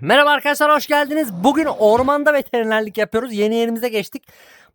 Merhaba arkadaşlar hoş geldiniz. Bugün ormanda veterinerlik yapıyoruz. Yeni yerimize geçtik.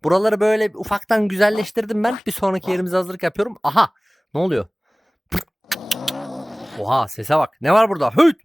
Buraları böyle ufaktan güzelleştirdim ben. Bir sonraki yerimize hazırlık yapıyorum. Aha ne oluyor? Oha sese bak. Ne var burada? Hüt!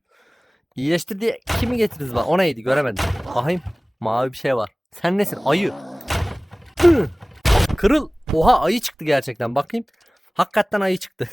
İyileştir diye kimi getirdiniz bana? O neydi göremedim. Bakayım. Mavi bir şey var. Sen nesin? Ayı. Kırıl. Oha ayı çıktı gerçekten. Bakayım. Hakikaten ayı çıktı.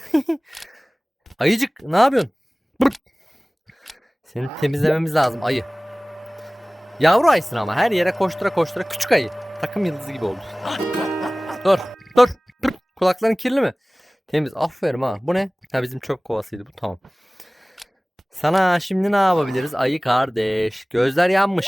Ayıcık ne yapıyorsun? Seni temizlememiz lazım ayı. Yavru ayısın ama her yere koştura koştura küçük ayı. Takım yıldızı gibi oldu. Dur dur. Kulakların kirli mi? Temiz aferin ha. Bu ne? Ha bizim çöp kovasıydı bu tamam. Sana şimdi ne yapabiliriz ayı kardeş? Gözler yanmış.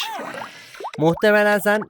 Muhtemelen sen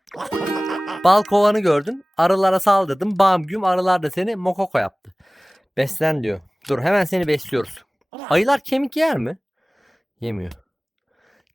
bal kovanı gördün. Arılara saldırdın. Bam güm arılar da seni mokoko yaptı. Beslen diyor. Dur hemen seni besliyoruz. Ayılar kemik yer mi? Yemiyor.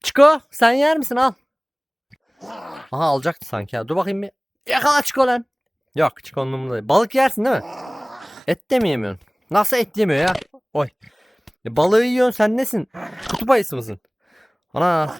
Çiko sen yer misin al. Aha alacaktı sanki ya. Dur bakayım bir. Yakala Çiko lan. Yok umurunda değil. Balık yersin değil mi? Et de mi yemiyorsun? Nasıl et yemiyor ya? Oy. E, balığı yiyorsun sen nesin? Kutup ayısı mısın? Ana.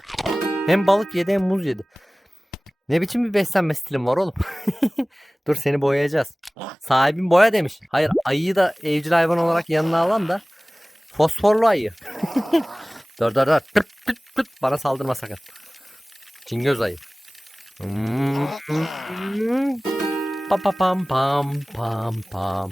Hem balık yedi hem muz yedi. Ne biçim bir beslenme stilim var oğlum? Dur seni boyayacağız. Sahibin boya demiş. Hayır ayıyı da evcil hayvan olarak yanına alan da fosforlu ayı. dur dur dur. Pırt, pırt, pırt. Bana saldırma sakın. Cingöz ayı. Pam pam pam pam pam pam.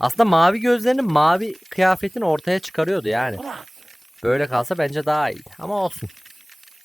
Aslında mavi gözlerinin mavi kıyafetini ortaya çıkarıyordu yani. Böyle kalsa bence daha iyi. Ama olsun.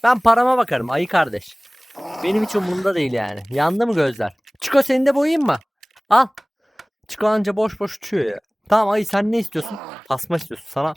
Ben parama bakarım ayı kardeş. Benim hiç umurumda değil yani. Yandı mı gözler? Çiko seni de boyayayım mı? Al. Çiko anca boş boş uçuyor ya. Tamam ayı sen ne istiyorsun? Tasma istiyorsun. Sana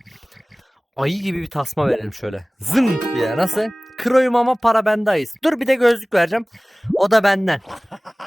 ayı gibi bir tasma verelim şöyle. Zın diye nasıl? Kroyum ama para bende ayız. Dur bir de gözlük vereceğim. O da benden.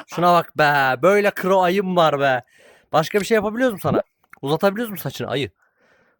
Şuna bak be. Böyle kro ayım var be. Başka bir şey yapabiliyoruz mu sana? Uzatabiliyoruz mu saçını ayı?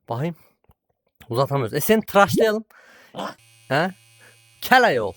Bakayım. Uzatamıyoruz. E seni tıraşlayalım. He? Kel ayı ol.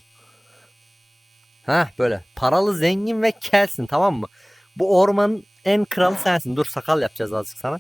Ha böyle. Paralı, zengin ve kelsin tamam mı? Bu ormanın en kralı sensin. Dur sakal yapacağız azıcık sana.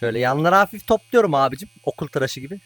Şöyle yanlara hafif topluyorum abicim. Okul tıraşı gibi.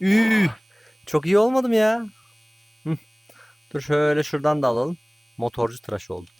Üü, çok iyi olmadı mı ya? Dur şöyle şuradan da alalım. Motorcu tıraşı oldu.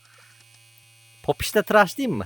Popişte tıraş değil mi?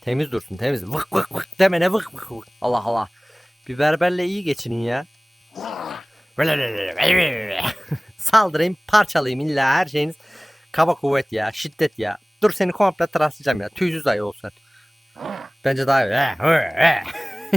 Temiz dursun temiz. Vık vık vık deme ne vık vık vık. Allah Allah. Bir berberle iyi geçinin ya. Saldırayım parçalayayım illa her şeyiniz kaba kuvvet ya şiddet ya. Dur seni komple tıraşlayacağım ya. Tüysüz ayı olsun. Bence daha iyi.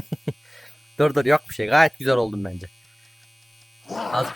dur dur yok bir şey gayet güzel oldum bence.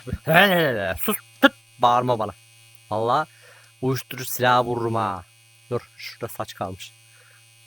Bir- Sus tut bağırma bana. Valla uyuşturucu silah vururum ha. Dur şurada saç kalmış.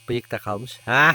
Bıyık da kalmış. Ha.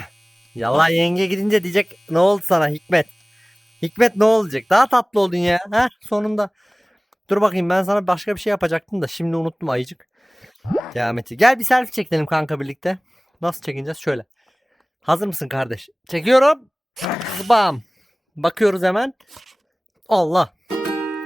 Yallah yenge gidince diyecek ne oldu sana Hikmet? Hikmet ne olacak? Daha tatlı oldun ya. Ha sonunda. Dur bakayım ben sana başka bir şey yapacaktım da şimdi unuttum ayıcık. Kıyameti. Gel bir selfie çekelim kanka birlikte. Nasıl çekeceğiz? Şöyle. Hazır mısın kardeş? Çekiyorum. Bam. Bakıyoruz hemen. Allah.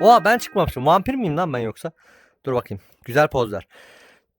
Oha ben çıkmamışım. Vampir miyim lan ben yoksa? Dur bakayım. Güzel pozlar.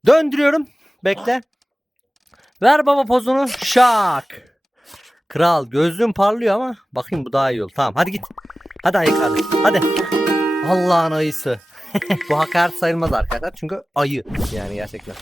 Döndürüyorum. Bekle. Ver baba pozunu. Şak. Kral gözlüğüm parlıyor ama bakayım bu daha iyi oldu. Tamam hadi git. Hadi ayı kardeş. Hadi. Allah'ın ayısı. bu hakaret sayılmaz arkadaşlar. Çünkü ayı yani gerçekten.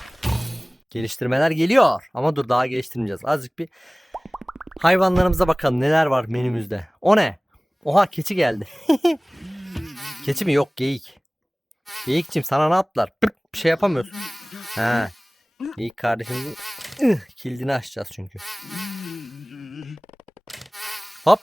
Geliştirmeler geliyor. Ama dur daha geliştirmeyeceğiz. Azıcık bir hayvanlarımıza bakalım neler var menümüzde. O ne? Oha keçi geldi. keçi mi? Yok geyik. Geyikçim sana ne yaptılar? Bir şey yapamıyorsun. Ha. Geyik kardeşimizin ıh, kilidini açacağız çünkü. Hop.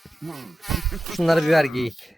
Şunları bir ver geyik.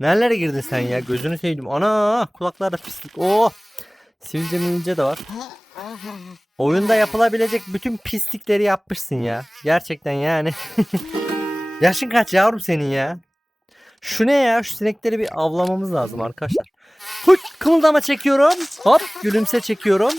Nerelere girdin sen ya? Gözünü sevdim. Ana kulaklarda pislik. Oh. Sivilce mivilce de var. Oyunda yapılabilecek bütün pislikleri yapmışsın ya. Gerçekten yani. Yaşın kaç yavrum senin ya? Şu ne ya? Şu sinekleri bir avlamamız lazım arkadaşlar. Hıç kımıldama çekiyorum. Hop gülümse çekiyorum.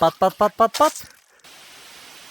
Pat pat pat pat pat.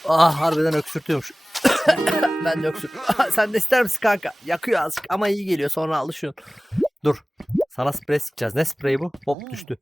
Ah harbiden öksürtüyormuş. ben de öksür. Sen de ister misin kanka? Yakıyor azıcık ama iyi geliyor sonra alışıyorsun. Dur. Sana sprey sıkacağız. Ne spreyi bu? Hop düştü.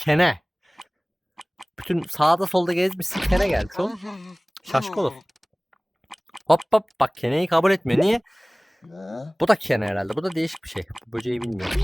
Kene. Bütün sağda solda gezmişsin kene gelmiş oğlum. Şaşkın olur. Hop hop bak keneyi kabul etmiyor. Niye? Bu da kene herhalde. Bu da değişik bir şey. Böceği bilmiyorum.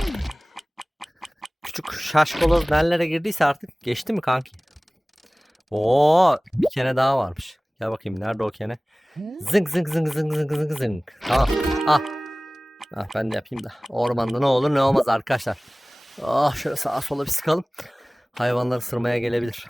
şaşkoloz nerelere girdiyse artık geçti mi kanki? Oo bir kene daha varmış. Gel bakayım nerede o kene? Zınk zınk zınk zınk zınk zınk zınk. Tamam. Ah. Ah ben de yapayım da. Ormanda ne olur ne olmaz arkadaşlar. Ah şöyle sağa sola bir sıkalım. Hayvanlar ısırmaya gelebilir.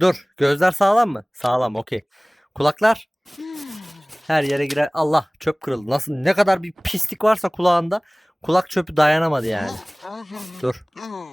Dur. Gözler sağlam mı? Sağlam. Okey. Kulaklar. Her yere girer. Allah çöp kırıldı. Nasıl ne kadar bir pislik varsa kulağında kulak çöpü dayanamadı yani. Dur.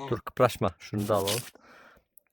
Dur kıpraşma. Şunu da alalım.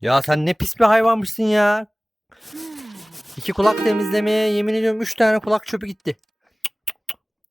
Ya sen ne pis bir hayvanmışsın ya. İki kulak temizlemeye yemin ediyorum üç tane kulak çöpü gitti.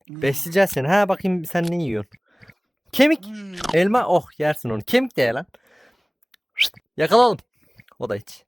Besleyeceğiz seni. Ha bakayım sen ne yiyorsun? Kemik. Elma. Oh yersin onu. Kemik de ye lan. Şşt, Yakala oğlum. O da hiç.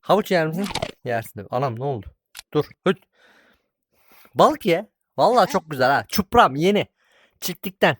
Havuç yer misin? Yersin. Anam ne oldu? Dur. Hıt. Balık ye. Vallahi çok güzel ha. Çupram yeni. Çiftlikten.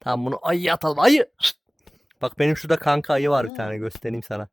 Tamam bunu ayı atalım. Ayı. Şşt. Bak benim şurada kanka ayı var bir tane göstereyim sana.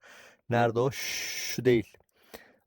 Nerede o? Şu değil.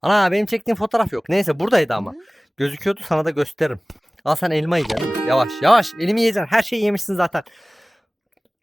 Ana benim çektiğim fotoğraf yok. Neyse buradaydı ama. Gözüküyordu sana da gösteririm. Al sen elma yiyeceksin? Yavaş yavaş elimi yiyeceksin. Her şeyi yemişsin zaten.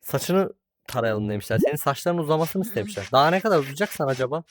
Saçını tarayalım demişler. Senin saçların uzamasını istemişler. Daha ne kadar uzayacaksan acaba?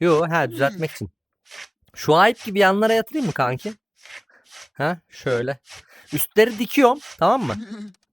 Yo ha düzeltmek için. Şu ayıp gibi yanlara yatırayım mı kanki? Ha şöyle. Üstleri dikiyorum tamam mı?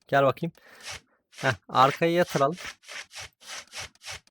Gel bakayım. Heh, arkayı yatıralım.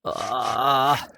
Ah.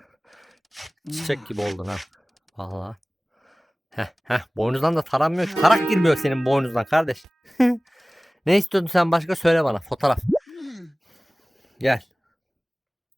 Çiçek gibi oldun ha. Vallahi. Heh, heh. Boynuzdan da taranmıyor ki. Tarak girmiyor senin boynuzdan kardeş. ne istiyordun sen başka söyle bana. Fotoğraf. Gel.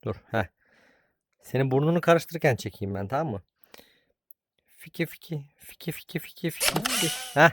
Dur. Heh. Senin burnunu karıştırırken çekeyim ben tamam mı? Fiki fiki. Fiki fiki fiki fiki fiki. Heh.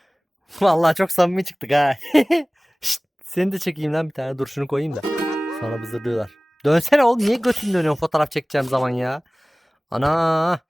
Vallahi çok samimi çıktık ha. Şşt, seni de çekeyim lan bir tane. Dur şunu koyayım da. Sonra bızırlıyorlar. Dönsene oğlum. Niye götün dönüyorsun fotoğraf çekeceğim zaman ya? Ana.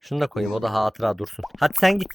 Şunu da koyayım. O da hatıra dursun. Hadi sen git.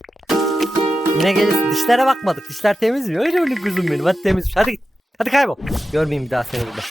Yine gelirsin. Dişlere bakmadık. Dişler temiz mi? Öyle öyle kuzum benim. Hadi temizmiş. Hadi git. Hadi kaybol. Görmeyeyim bir daha seni burada.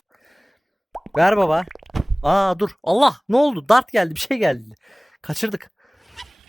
Ver baba. Aa dur. Allah ne oldu? Dart geldi. Bir şey geldi. Kaçırdık.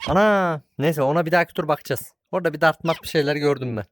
Ana. Neyse ona bir dahaki tur bakacağız. Orada bir dart mat bir şeyler gördüm ben.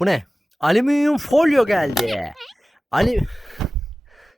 Bu ne? Alüminyum folyo geldi. Ali...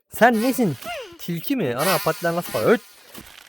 Sen nesin? Tilki mi? Ana patiler nasıl var? Öt.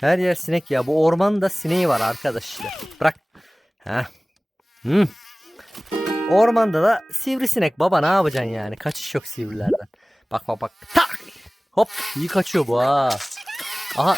Her yer sinek ya. Bu ormanda sineği var arkadaş işte. Bırak. Heh. Hmm. Ormanda da sivrisinek baba ne yapacaksın yani? Kaçış yok sivrilerden. Bak bak bak. Tak. Hop iyi kaçıyor bu ha. Aha.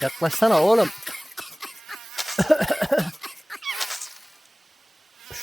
Yaklaşsana oğlum.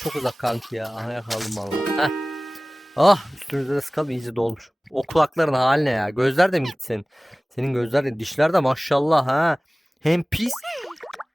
Çok uzak kanki ya. Aha yakaladım valla. Ah üstünüzde de sıkalım iyice dolmuş. O kulakların hali ne ya? Gözler de mi gitti senin? Gözler de dişler de maşallah ha. Hem pis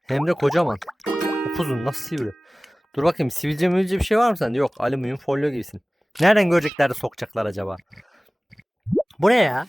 hem de kocaman. Upuzun nasıl sivri. Dur bakayım sivilce mivilce bir şey var mı sende? Yok alüminyum folyo gibisin. Nereden görecekler sokacaklar acaba? Bu ne ya?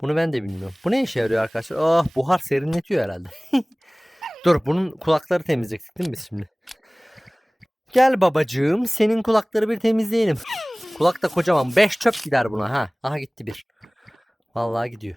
Bunu ben de bilmiyorum. Bu ne işe yarıyor arkadaşlar? Oh buhar serinletiyor herhalde. Dur bunun kulakları temizleyecektik değil mi biz şimdi? Gel babacığım senin kulakları bir temizleyelim. Kulak da kocaman. 5 çöp gider buna ha. Aha gitti bir. Vallahi gidiyor.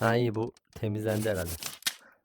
Ha iyi bu temizlendi herhalde.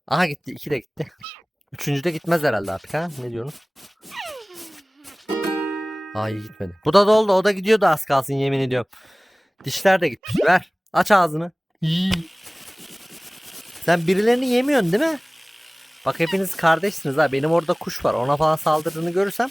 Aha gitti. iki de gitti. Üçüncü de gitmez herhalde artık ha. Ne diyorsunuz? Aa gitmedi. Bu da doldu. O da gidiyordu az kalsın yemin ediyorum. Dişler de gitmiş. Ver. Aç ağzını. Sen birilerini yemiyorsun değil mi? Bak hepiniz kardeşsiniz ha. Benim orada kuş var. Ona falan saldırdığını görürsem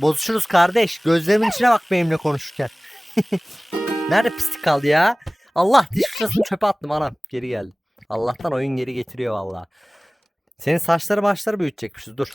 bozuşuruz kardeş. Gözlerimin içine bak benimle konuşurken. Nerede pislik kaldı ya? Allah diş fırçasını çöpe attım anam. Geri geldi. Allah'tan oyun geri getiriyor vallahi. Senin saçları başları büyütecekmişiz. Dur.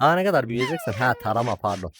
Daha ne kadar büyüyeceksin? Ha tarama pardon.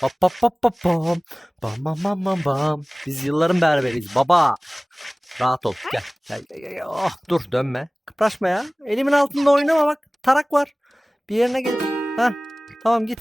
Hop hop hop hop bam. Bam bam bam bam bam. Biz yılların berberiyiz baba. Rahat ol. Gel. Gel, gel, gel. Oh, dur dönme. Kıpraşma ya. Elimin altında oynama bak. Tarak var. Bir yerine gelir. Ha. Tamam git.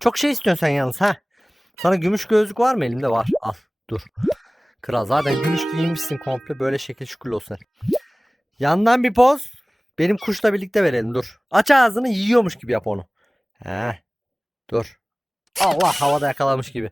Çok şey istiyorsun sen yalnız ha. Sana gümüş gözlük var mı elimde? Var. Al. Dur. Kral zaten gümüş giyinmişsin komple. Böyle şekil şükür olsun. Yandan bir poz. Benim kuşla birlikte verelim dur. Aç ağzını yiyormuş gibi yap onu. He. Dur. Allah havada yakalamış gibi.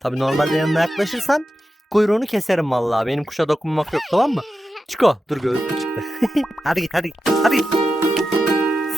Tabi normalde yanına yaklaşırsan kuyruğunu keserim vallahi. Benim kuşa dokunmak yok tamam mı? Çiko dur gözlüğü çıktı. hadi git hadi git. Hadi git.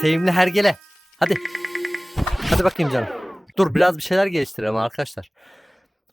Sevimli hergele. Hadi. Hadi bakayım canım. Dur biraz bir şeyler geliştirelim arkadaşlar.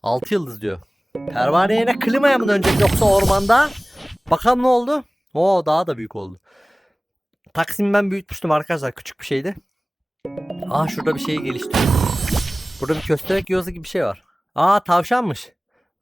6 yıldız diyor. Pervaneye ne klimaya mı dönecek yoksa ormanda? Bakalım ne oldu? Oo daha da büyük oldu. Taksim ben büyütmüştüm arkadaşlar. Küçük bir şeydi. Aa şurada bir şey geliştiriyor. Burada bir köstebek yuvası gibi bir şey var. Aa tavşanmış.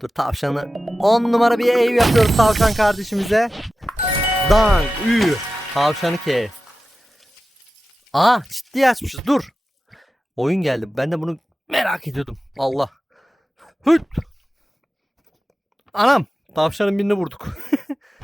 Dur tavşanı 10 numara bir ev yapıyoruz tavşan kardeşimize. Dan ü tavşanı kes. Aa ciddi açmışız dur. Oyun geldi. Ben de bunu merak ediyordum. Allah. Hıt. Anam tavşanın birini vurduk.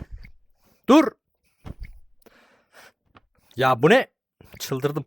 dur. Ya bu ne? Çıldırdım.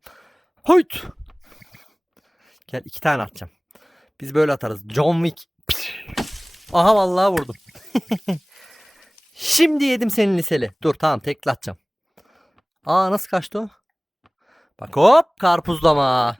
Hıt. Gel iki tane atacağım. Biz böyle atarız. John Wick. Aha vallahi vurdum. Şimdi yedim senin liseli. Dur tamam tekli atacağım. Aa nasıl kaçtı o? Bak hop karpuzlama.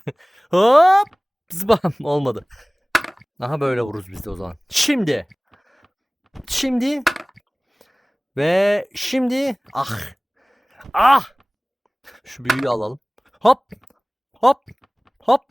hop zıbam olmadı. Aha böyle vururuz biz de o zaman. Şimdi. Şimdi. Ve şimdi. Ah. Ah. Şu büyüğü alalım. Hop. Hop. Hop.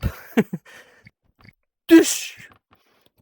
Düş.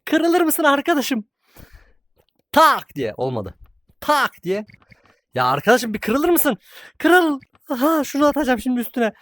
Kırılır mısın arkadaşım? Tak diye olmadı. Tak diye. Ya arkadaşım bir kırılır mısın? Kırıl. Aha şunu atacağım şimdi üstüne.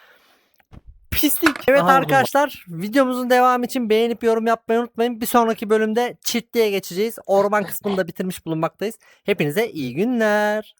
Pislik. Evet Aha, arkadaşlar videomuzun devamı için beğenip yorum yapmayı unutmayın. Bir sonraki bölümde çiftliğe geçeceğiz. Orman kısmını da bitirmiş bulunmaktayız. Hepinize iyi günler.